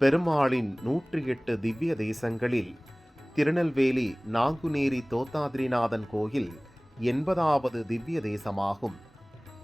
பெருமாளின் நூற்றி எட்டு திவ்ய தேசங்களில் திருநெல்வேலி நாங்குநேரி தோத்தாத்ரிநாதன் கோயில் எண்பதாவது திவ்ய தேசமாகும்.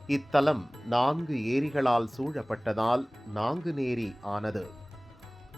இத்தலம் நான்கு ஏரிகளால் சூழப்பட்டதால் நாங்குநேரி ஆனது.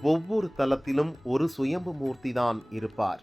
ஒவ்வொரு தலத்திலும் ஒரு சுயம்பு மூர்த்திதான் இருப்பார்.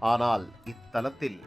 ஆனால் இத்தலத்தில்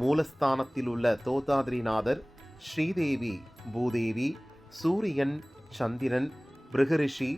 மூலஸ்தானத்தில் உள்ள தோதாத்ரிநாதர் ஸ்ரீதேவி பூதேவி சூரியன் சந்திரன் பிருகரிஷி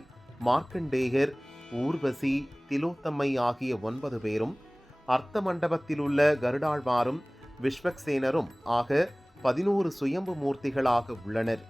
மார்க்கண்டேயர் ஊர்வசி திலோத்தம்மை ஆகிய ஒன்பது பேரும் அர்த்த மண்டபத்தில் உள்ள கருடாழ்வாரும் விஸ்வக்சேனரும் ஆக பதினோரு சுயம்பு மூர்த்திகளாக உள்ளனர்.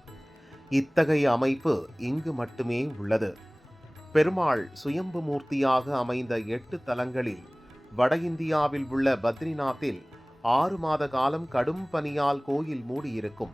இத்தகைய அமைப்பு இங்கு மட்டுமே உள்ளது. பெருமாள் சுயம்பு மூர்த்தியாக அமைந்த எட்டு தலங்களில் வட இந்தியாவில் உள்ள பத்ரிநாத்தில் ஆறு மாத காலம் கடும் பனியால் கோயில் மூடியிருக்கும்.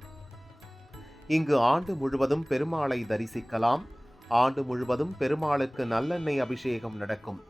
இங்கு ஆண்டு முழுவதும் பெருமாளை தரிசிக்கலாம் ஆண்டு முழுவதும் பெருமாளுக்கு நல்லெண்ணெய் அபிஷேகம் நடக்கும்.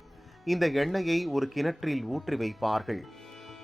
இந்த எண்ணெயை ஒரு கிணற்றில் ஊற்றி வைப்பார்கள்.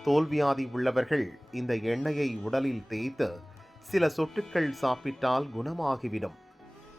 தோல்வியாதி உள்ளவர்கள் இந்த எண்ணெயை உடலில் தேய்த்து சில சொட்டுக்கள் சாப்பிட்டால் குணமாகிவிடும்.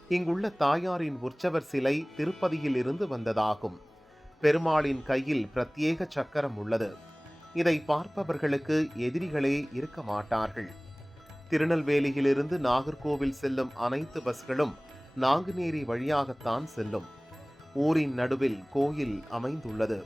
இங்குள்ள தாயாரின் உற்சவர் சிலை திருப்பதியில் இருந்து வந்ததாகும். பெருமாளின் கையில் பிரத்யேக சக்கரம் உள்ளது. இதை பார்ப்பவர்களுக்கு எதிரிகளே இருக்க மாட்டார்கள். திருநெல்வேலியிலிருந்து நாகர்கோவில் செல்லும் அனைத்து பஸ்களும் நாங்குநேரி வழியாகத்தான் செல்லும். ஊரின் நடுவில் கோயில் அமைந்துள்ளது.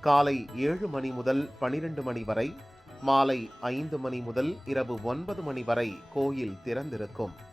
காலை ஏழு மணி முதல் பனிரெண்டு மணி வரை மாலை ஐந்து மணி முதல் இரவு ஒன்பது மணி வரை கோயில் திறந்திருக்கும்.